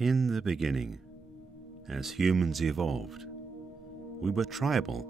In the beginning, as humans evolved, we were tribal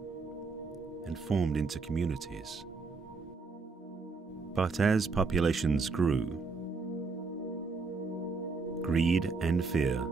and formed into communities. But as populations grew, greed and fear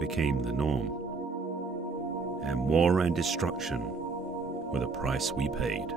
became the norm, and war and destruction were the price we paid.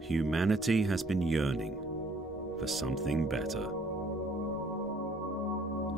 Humanity has been yearning for something better,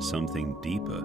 something deeper,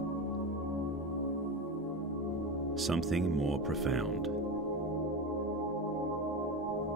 something more profound.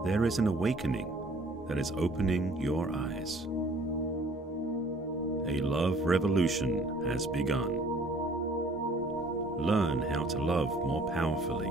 There is an awakening that is opening your eyes. A love revolution has begun. Learn how to love more powerfully.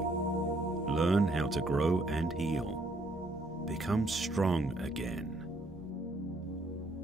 Learn how to grow and heal. Become strong again.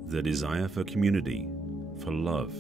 The desire for community, for love,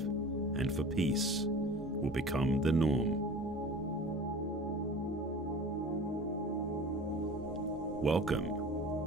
and for peace will become the norm. Welcome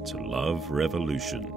to Love Revolution.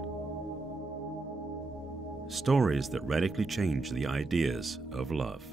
Stories that radically change the ideas of love.